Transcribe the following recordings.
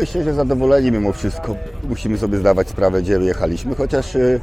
myślę, że zadowoleni mimo wszystko. Musimy sobie zdawać sprawę, gdzie jechaliśmy, chociaż y,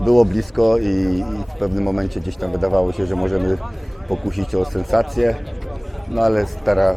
było blisko i, w pewnym momencie gdzieś tam wydawało się, że możemy pokusić o sensację, no ale teraz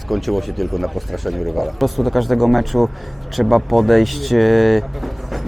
skończyło się tylko na postraszeniu rywala. Po prostu do każdego meczu trzeba podejść e,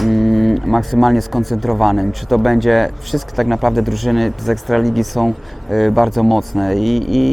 mm, maksymalnie skoncentrowanym. Czy to będzie, wszystkie tak naprawdę drużyny z Ekstraligi są e, bardzo mocne i, i,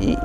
i,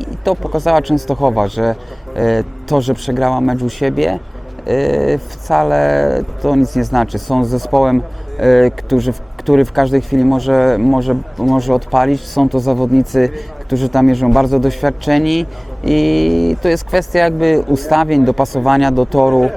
i to pokazała Częstochowa, że e, to, że przegrała mecz u siebie, e, wcale to nic nie znaczy. Są zespołem, e, którzy, który w każdej chwili może, może, może odpalić. Są to zawodnicy, którzy tam jeżdżą bardzo doświadczeni i to jest kwestia jakby ustawień, dopasowania do toru.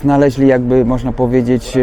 Znaleźli jakby można powiedzieć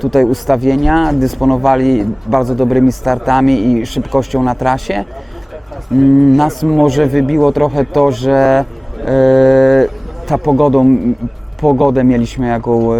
tutaj ustawienia, dysponowali bardzo dobrymi startami i szybkością na trasie. Nas może wybiło trochę to, że e, ta pogodą, pogodę mieliśmy jaką, e,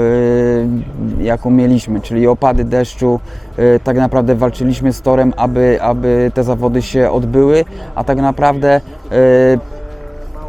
jaką mieliśmy, czyli opady deszczu. E, tak naprawdę walczyliśmy z torem, aby, aby te zawody się odbyły, a tak naprawdę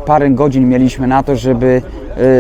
parę godzin mieliśmy na to, żeby,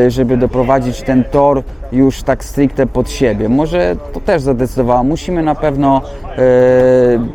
żeby doprowadzić ten tor już tak stricte pod siebie. Może to też zadecydowało. Musimy na pewno e,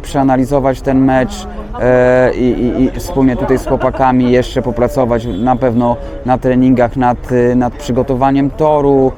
przeanalizować ten mecz e, i, wspólnie tutaj z chłopakami jeszcze popracować na pewno na treningach nad, nad przygotowaniem toru,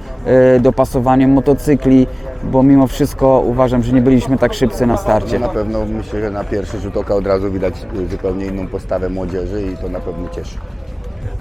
dopasowaniem motocykli, bo mimo wszystko uważam, że nie byliśmy tak szybcy na starcie. Na pewno myślę, że na pierwszy rzut oka od razu widać y, zupełnie inną postawę młodzieży i to na pewno cieszy.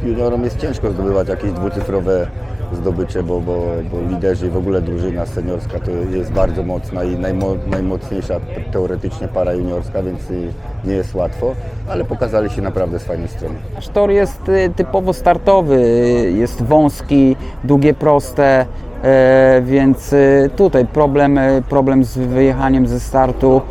Juniorom jest ciężko zdobywać jakieś dwucyfrowe zdobycze, bo, bo, bo liderzy i w ogóle drużyna seniorska to jest bardzo mocna i najmo, najmocniejsza teoretycznie para juniorska, więc y, nie jest łatwo, ale pokazali się naprawdę z fajnej strony. Nasz tor jest y, typowo startowy, y, jest wąski, długie, proste, e, więc tutaj problem, y, problem z wyjechaniem ze startu.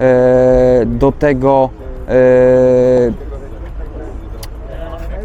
e, Do tego e,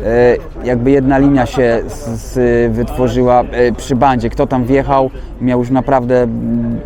e, jakby jedna linia się z, z, wytworzyła e, przy bandzie. Kto tam wjechał, miał już naprawdę mm,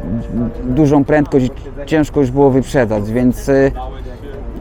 dużą prędkość i ciężko już było wyprzedzać, więc e,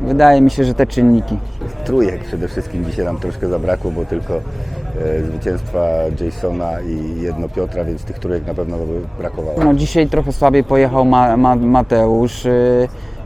wydaje mi się, że te czynniki. Trójek przede wszystkim dzisiaj nam troszkę zabrakło, bo tylko e, zwycięstwa Jasona i jedno Piotra, więc tych trójek na pewno by brakowało. No, dzisiaj trochę słabiej pojechał Ma, Ma, Mateusz.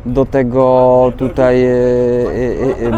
Do tego tutaj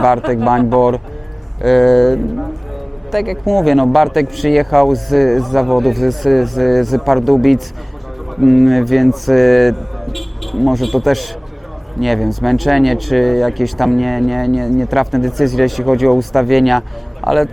Bartek Bańbor. Tak jak mówię, no Bartek przyjechał z, z zawodów, z, z, z, Pardubic, mm, więc y, może to też, nie wiem, zmęczenie, czy jakieś tam nie, nie, nie, nietrafne decyzje, jeśli chodzi o ustawienia, ale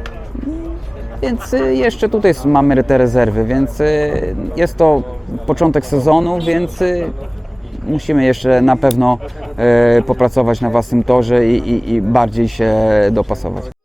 więc y, jeszcze tutaj mamy te rezerwy, więc y, jest to początek sezonu, więc musimy jeszcze na pewno popracować na własnym torze i, i, i bardziej się dopasować.